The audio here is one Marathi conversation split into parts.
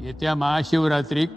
येत्या महाशिवरात्रीक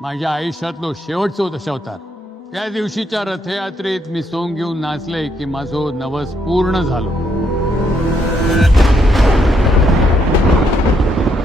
माझ्या आयुष्यातलो शेवटचो दशावतार त्या दिवशीच्या रथयात्रेत मी सोंग घेऊन नाचले की माझो नवस पूर्ण झालो.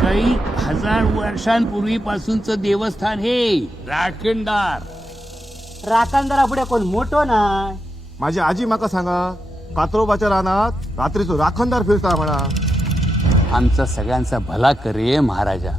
काही हजार वर्षांपूर्वीपासूनच देवस्थान हे राखणदार. राखणदारा पुढे कोण मोठो नाय माझी आजी माका सांगा कात्रोबाच्या रानात रात्रीचो राखणदार फिरता म्हणा. आमचा सगळ्यांचा भला करे महाराजा.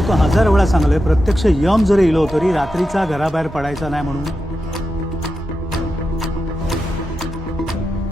तुका हजार वेळा सांगलंय प्रत्यक्ष यम जरी इलो तरी रात्रीचा घराबाहेर पडायचा नाही म्हणून.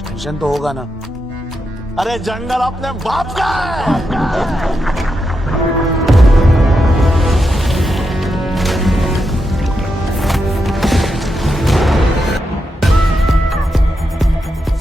टेन्शन तो होगा ना. अरे जंगल आपले बाप काय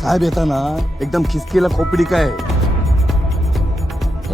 साहेब येताना एकदम खिसकीला खोपडी काय?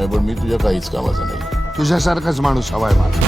पण मी तुझ्या काहीच कामाचा नाही. तुझ्यासारखाच माणूस हवाय मला.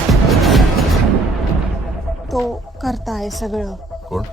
तो करताय सगळं. कोण?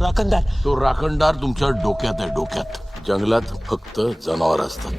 राखणदार. तो राखणदार तुमच्या डोक्यात आहे डोक्यात. जंगलात फक्त जनावर असतात.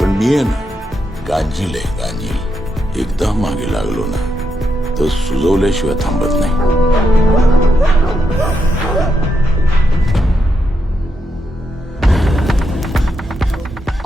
पण मी आहे ना गांजील आहे गांजील. एकदा मागे लागलो ना तर सुजवल्याशिवाय थांबत नाही.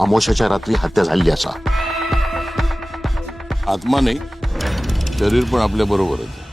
अमोशाच्या रात्री हत्या झाली असा आत्मा नाही शरीर पण आपल्या बरोबर आहे.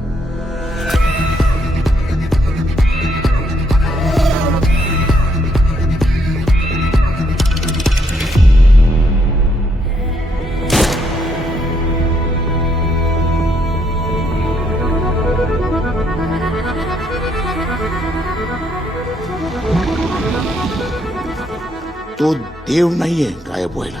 तो देव नाहीये गायब व्हायला.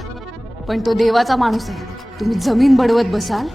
पण तो देवाचा माणूस आहे. तुम्ही जमीन बडवत बसाल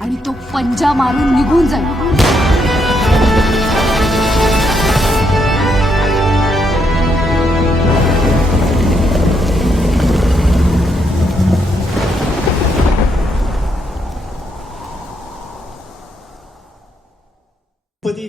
आणि तो पंजा मारून निघून जाईल.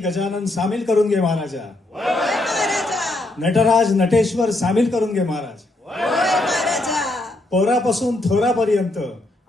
गजानन सामील करून घे महाराजा. नटराज नटेश्वर सामील करून घे महाराज. पोरापासून थोरापर्यंत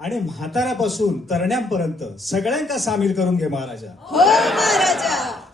आणि म्हाताऱ्यापासून तरण्यांपर्यंत सगळ्यांका सामील करून घे महाराजा.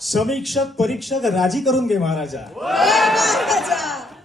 समीक्षक परीक्षक राजी करून घे महाराजा.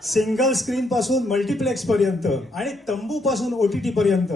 सिंगल स्क्रीन पासून मल्टिप्लेक्स पर्यंत आणि तंबू पासून ओटीटी पर्यंत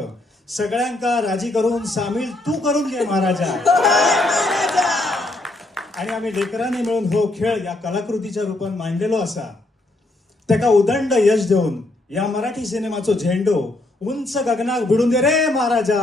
सगळ्यांका राजी करून सामील तू करून घे महाराजा. आणि आम्ही लेकरांनी मिळून हो खेळ या कलाकृतीच्या रूपात मांडलेलो असा. त्याका उदंड यश देऊन या मराठी सिनेमाचो झेंडो उंच गगनाक भिडून दे रे महाराजा.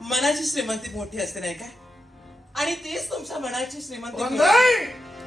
मनाची श्रीमंती मोठी असते नाही का? आणि तेच तुमच्या मनाची श्रीमंती!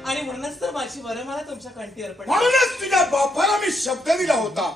आणि म्हणूनच तर माझी वरं मला तुमच्या कंठी अर्पण म्हणूनच तुझ्या बापाला मी शब्द दिला होता.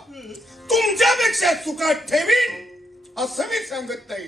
तुमच्यापेक्षा चुका ठेवीन असं मी सांगत नाही.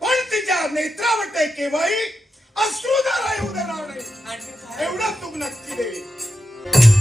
पण तिच्या नेत्रावटे केव्हाही अश्रुधारा येऊ देणार नाही. एवढं तू नक्की दे.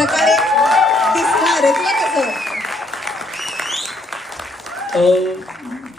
प्रकारे दिसणार तुला कसं?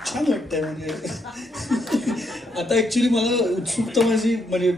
छान वाटतंय म्हणजे. आता ऍक्च्युली मला उत्सुकता माझी म्हणजे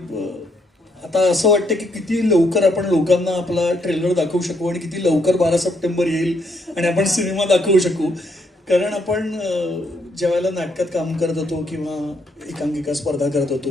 आता असं वाटतं की किती लवकर आपण लोकांना आपला ट्रेलर दाखवू शकू आणि किती लवकर बारा सप्टेंबर येईल आणि आपण सिनेमा दाखवू शकू. कारण आपण अं, ज्या वेळेला नाटकात काम करत होतो किंवा एकांकिका स्पर्धा करत होतो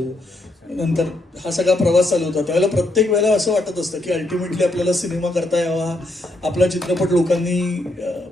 नंतर हा सगळा प्रवास चालू होता. त्यावेळेला प्रत्येक वेळेला असं वाटत असतं की अल्टिमेटली आपल्याला सिनेमा करता यावा आपला चित्रपट लोकांनी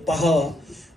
पाहावा.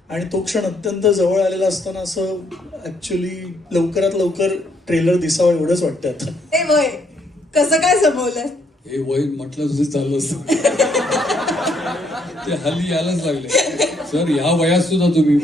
आणि तो क्षण अत्यंत जवळ आलेला असताना असं ऍक्च्युली लवकरात लवकर ट्रेलर दिसावं एवढंच वाटतं आता. वय कसं काय समवलं हे वय म्हटलं तुझं चाललं असतं. ते हल्ली यायलाच लागले. सर ह्या वयात सुद्धा तुम्ही.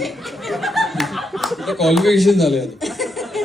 क्वालिफिकेशन झाले आता.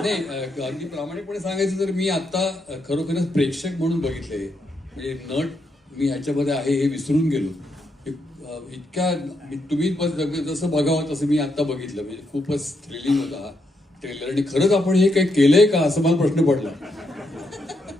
नाही अगदी प्रामाणिकपणे सांगायचं तर मी आता खरोखरच प्रेक्षक म्हणून बघितले. म्हणजे नट मी ह्याच्यामध्ये आहे हे विसरून गेलो. इतक्या तुम्ही जसं बघावं तसं मी आता बघितलं. म्हणजे खूपच थ्रिलिंग होता हा ट्रेलर आणि खरंच आपण हे काही केलंय का असं मला प्रश्न पडला.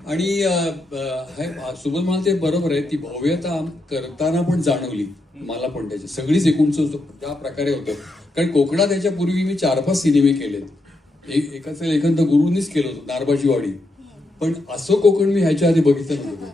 आणि अ, सुबल मला ते बरोबर आहे. ती भव्यता करताना पण जाणवली. मला पण त्याची सगळीच एकूणच ज्या प्रकारे होतं. कारण कोकणात याच्यापूर्वी मी चार पाच सिनेमे केलेत. एक एकाचं लेखन तर गुरुंनीच केलं होतं नारबाची वाडी पण असं कोकण मी ह्याच्या आधी बघितलं नव्हतं.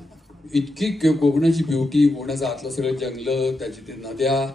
इतकी कोकणाची ब्युटी कोकणाचं आतलं सगळं जंगलं त्याची ते नद्या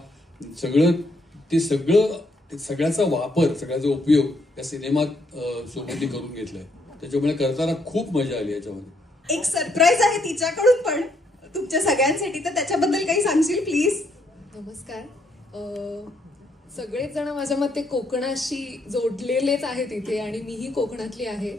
सगळं ते सगळं सगळ्याचा वापर सगळ्याचा उपयोग त्या सिनेमात सोबती करून घेतलाय. त्याच्यामुळे करताना खूप मजा आली याच्यामध्ये. एक सरप्राईज आहे तिच्याकडून पण. तुमच्या सगळ्यांसाठी. तर त्याच्याबद्दल काही सांगशील प्लीज नमस्कार. सगळेच जण माझ्या मते कोकणाशी जोडलेलेच आहेत इथे आणि मीही कोकणातली आहे.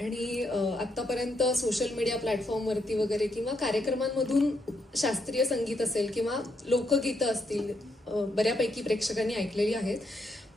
आणि आत्तापर्यंत सोशल मीडिया प्लॅटफॉर्मवरती वगैरे किंवा कार्यक्रमांमधून शास्त्रीय संगीत असेल किंवा लोकगीतं असतील बऱ्यापैकी प्रेक्षकांनी ऐकलेली आहेत.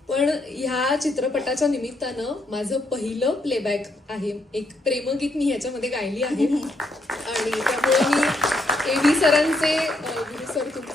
पण ह्या चित्रपटाच्या निमित्तानं माझं पहिलं प्लेबॅक आहे. एक प्रेमगीत मी ह्याच्यामध्ये गायली आहे. आणि त्यामुळे मी ए व्ही सरांचे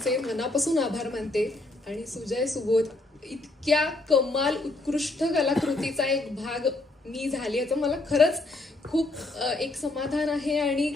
अ, तुमचे मनापासून आभार मानते. आणि सुजय सुबोध इतक्या कमाल उत्कृष्ट कलाकृतीचा एक भाग मी झाली. आहे तर मला खरंच खूप एक समाधान आहे. आणि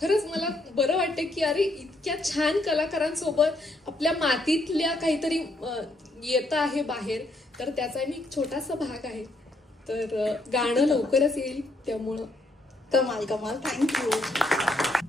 खरंच मला बरं वाटतं की अरे इतक्या छान कलाकारांसोबत आपल्या मातीतल्या काहीतरी येत येतं आहे बाहेर. तर त्याचा मी एक छोटासा भाग आहे. तर गाणं लवकरच येईल त्यामुळं. कमाल कमाल. थँक्यू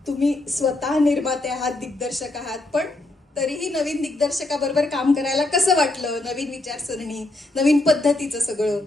तुम्ही स्वतः निर्माते आहात दिग्दर्शक आहात पण तरीही नवीन दिग्दर्शकाबरोबर काम करायला कसं वाटलं? नवीन विचारसरणी नवीन पद्धतीचं सगळं?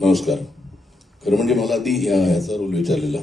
नमस्कार. खरं म्हणजे मला आधी ह्याचा याचा रोल विचारलेला.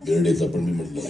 बेर्डेचा पण मी म्हटलं.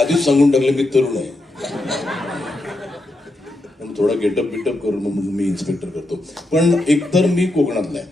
आधीच सांगून टाकले मी तरुण आहे. पण थोडा गेटअप बिटअप करून मग म्हणून मी इन्स्पेक्टर करतो. पण एकतर मी कोकणातला आहे.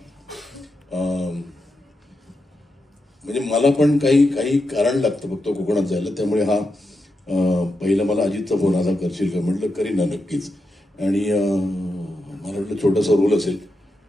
म्हणजे मला पण काही काही कारण लागतं फक्त कोकणात जायला. त्यामुळे हा पहिलं पहिला मला अजितचा फोन आला करशील का? म्हटलं करीन ना नक्कीच. आणि मला वाटलं छोटासा रोल असेल.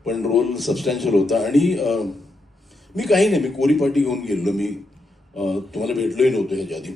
पण रोल सबस्टॅन्शियल होता. आणि मी काही नाही मी कोरी पार्टी घेऊन गेलो मी तुम्हाला भेटलोही नव्हतो ह्याच्या आधी.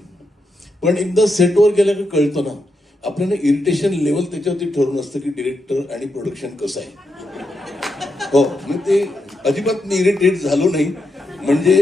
पण एकदा सेटवर गेल्या का कळतं ना आपल्याला इरिटेशन लेवल त्याच्यावरती ठरून असतं की डिरेक्टर आणि प्रोडक्शन कसं आहे. हो मग ते अजिबात मी इरिटेट झालो नाही. म्हणजे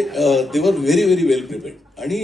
दे वर व्हेरी व्हेरी वेल प्रिपेअर्ड आणि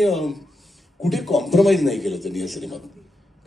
कुठे कॉम्प्रोमाइज नाही केलं त्यांनी या सिनेमात.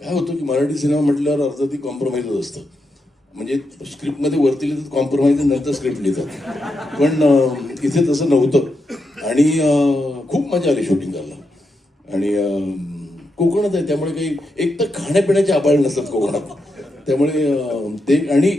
काय होतं की मराठी सिनेमा म्हटल्यावर अर्ध ती कॉम्प्रोमाइजच असतं. म्हणजे स्क्रिप्टमध्ये वरती लिहितात कॉम्प्रोमाइज नंतर स्क्रिप्ट लिहितात. पण इथे तसं नव्हतं. आणि खूप मजा आली शूटिंग करायला. आणि कोकणात आहे त्यामुळे काही एक तर खाण्यापिण्याचे आबाळ नसतात कोकणात. त्यामुळे ते आणि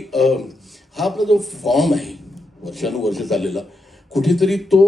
हा आपला जो फॉर्म आहे वर्षानुवर्ष चाललेला कुठेतरी तो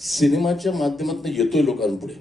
सिनेमाच्या माध्यमातून येतोय लोकांपुढे.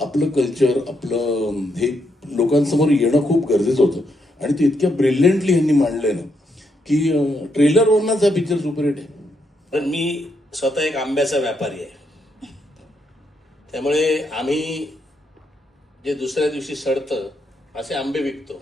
आपलं कल्चर आपलं हे लोकांसमोर येणं खूप गरजेचं होतं. आणि ते इतक्या ब्रिलियंटली ह्यांनी मांडलंय ना की ट्रेलरवरनाच हा पिक्चर सुपरहिट आहे. पण मी स्वतः एक आंब्याचा व्यापारी आहे. त्यामुळे आम्ही जे दुसऱ्या दिवशी सडतं असे आंबे विकतो.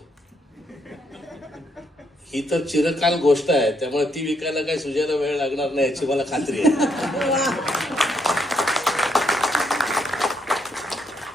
ही तर चिरकाल गोष्ट आहे त्यामुळे ती विकायला काही सुजयला वेळ लागणार नाही याची मला खात्री आहे.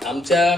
आमच्या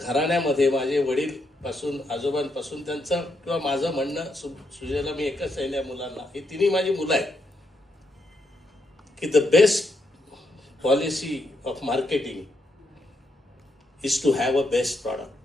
घराण्यामध्ये माझे वडील पासून आजोबांपासून त्यांचं किंवा माझं म्हणणं सु सुजयला मी एकच आहे मुलांना. ही तिन्ही माझी मुलं आहेत. की the best policy of marketing is to have a best product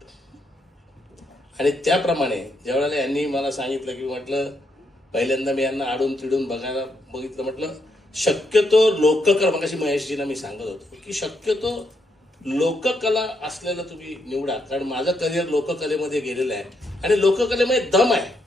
आणि त्याप्रमाणे ज्यावेळेला यांनी मला सांगितलं की म्हटलं पहिल्यांदा मी यांना आडून तिडून बघायला बघितलं म्हटलं शक्यतो लोककला मगाशी महेशजींना मी सांगत होतो की शक्यतो लोककला असलेलं तुम्ही निवडा. कारण माझं करिअर लोककलेमध्ये गेलेलं आहे आणि लोककलेमध्ये दम आहे.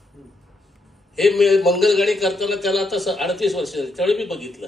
हे मी मंगलगाणी करताना त्याला आता अडतीस वर्ष झाली त्यावेळी मी बघितलं.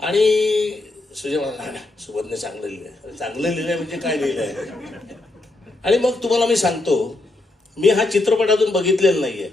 आणि सुजय म्हणाला "नाही, सुबोधने चांगलं लिहिलं चांगलं लिहिलंय म्हणजे काय लिहिलंय? आणि मग तुम्हाला मी सांगतो मी हा चित्रपटातून बघितलेला बघितलेला नाहीये.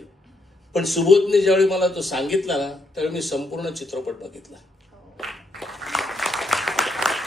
पण सुबोधने ज्यावेळी मला तो सांगितला ना त्यावेळी मी संपूर्ण चित्रपट बघितला.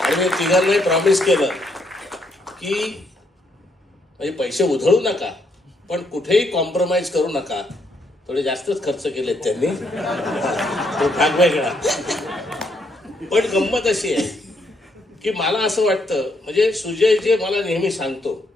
आणि मी तिघांनाही प्रॉमिस केलं की म्हणजे पैसे उधळू नका पण कुठेही कॉम्प्रोमाइज करू नका. थोडे जास्तच खर्च केलेत त्यांनी. तो भाग वेगळा. पण गंमत अशी आहे की मला असं वाटतं म्हणजे सुजय जे मला नेहमी सांगतो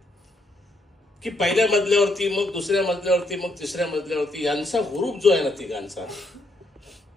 की पहिल्या मजल्यावरती मग दुसऱ्या मजल्यावरती मग तिसऱ्या मजल्यावरती यांचा हुरूप जो आहे ना तिघांचा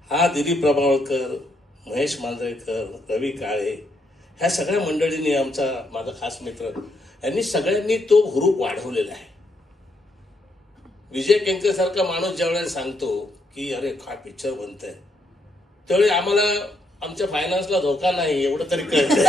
हा दिलीप प्रभावळकर महेश मांजरेकर रवी काळे ह्या सगळ्या मंडळींनी आमचा माझा खास मित्र यांनी सगळ्यांनी तो हुरूप वाढवलेला आहे. विजय केंकर सारखा माणूस ज्यावेळेला सांगतो की अरे काय पिक्चर बनतंय त्यावेळी आम्हाला आमच्या फायनान्सला धोका नाही एवढं तरी कळतंय.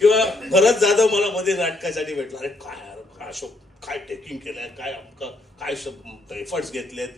किंवा भरत जाधव मला मध्ये नाटकासाठी भेटला. अरे काय काय अशोक काय टेकिंग केलंय काय अमका काय एफर्ट्स घेतलेत.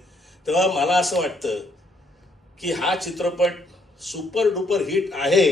तेव्हा मला असं वाटतं की हा चित्रपट सुपर डुपर हिट आहे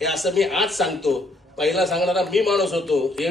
हे असं मी आज सांगतो. पहिला सांगणारा मी माणूस होतो हे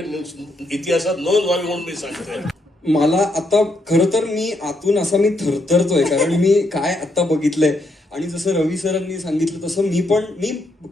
इतिहासात नोंद व्हावी म्हणून मी सांगतोय. मला आता खरं तर मी आतून असा मी थरथरतोय कारण मी काय आता बघितलंय आणि जसं रवी सरांनी सांगितलं तसं मी पण मी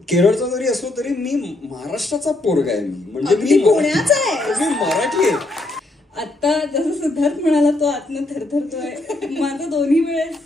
केरळचा जरी असलो तरी मी महाराष्ट्राचा पोरगा आहे मी. म्हणजे मी पुण्याचा आहे. मी मराठी आहे. आता जसं सिद्धार्थ म्हणाला तो आतनं थरथरतोय. माझं दोन्ही वेळेस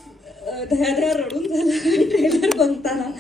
धयाधया रडून झालं ट्रेलर बघताना.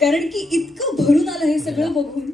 कारण की इतकं भरून आलं हे सगळं बघून.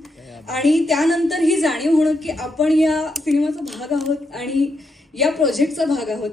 आणि त्यानंतर ही जाणीव होणं की आपण या सिनेमाचा भाग आहोत आणि या प्रोजेक्टचा भाग आहोत.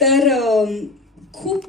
तर खूप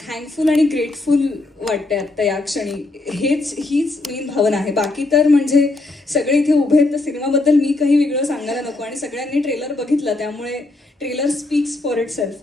थँकफुल आणि ग्रेटफुल वाटते आता या क्षणी. हेच हीच मेन भावना आहे. बाकी तर म्हणजे सगळे इथे उभे आहेत तर सिनेमाबद्दल मी काही वेगळं सांगायला नको. आणि सगळ्यांनी ट्रेलर बघितला त्यामुळे trailer speaks for itself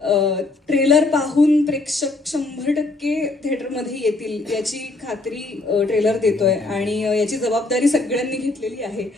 trailer पाहून प्रेक्षक शंभर टक्के थिएटरमध्ये येतील याची खात्री ट्रेलर देतोय. आणि याची जबाबदारी सगळ्यांनी घेतलेली आहे.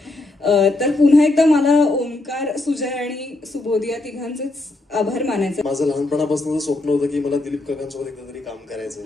तर पुन्हा एकदा मला ओंकार सुजय आणि सुबोध या तिघांचेच आभार मानायचे. माझं लहानपणापासून स्वप्न होतं की मला दिलीप काकांसोबत एकदा तरी काम करायचंय.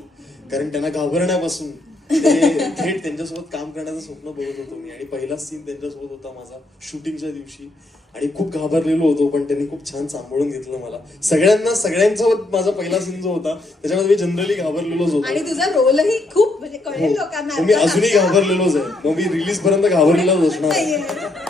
कारण त्यांना घाबरण्यापासून थेट त्यांच्यासोबत काम करण्याचं स्वप्न बघत होतो मी. आणि पहिला सीन त्यांच्यासोबत होता माझा शूटिंगच्या दिवशी. आणि खूप घाबरलेलो होतो पण त्यांनी खूप छान सांभाळून घेतलं मला. सगळ्यांना सगळ्यांसोबत माझा पहिला सीन जो होता त्याच्यामध्ये मी जनरली घाबरलेलोच होतो. आणि तुझा रोलही खूप म्हणजे कळेल लोकांना हो. मी अजूनही घाबरलेलोच आहे. मग मी रिलीज पर्यंत घाबरलेलाच असणार.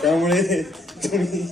त्यामुळे तुम्ही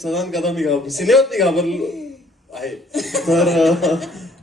सदान कदा मी घाबर सिनेमात मी घाबरलो आहे. तर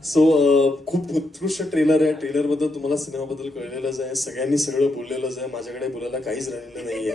सो uh, खूप उत्कृष्ट ट्रेलर आहे. ट्रेलरबद्दल तुम्हाला सिनेमाबद्दल कळलेलंच आहे. सगळ्यांनी सगळं बोललेलंच आहे. माझ्याकडे बोलायला काहीच राहिलेलं नाहीये.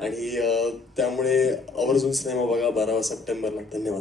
आणि uh, त्यामुळे आवर्जून सिनेमा बघा बारा सप्टेंबरला. धन्यवाद.